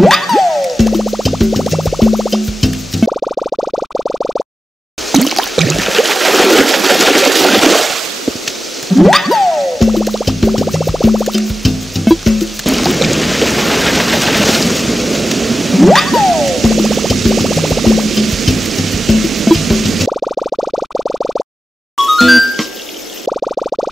Yeah.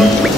あ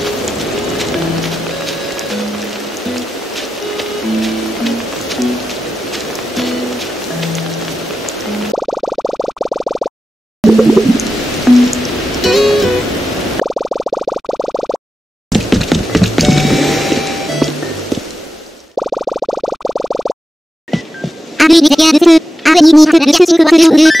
せる。あれに似てるやつくわる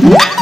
る。Woo!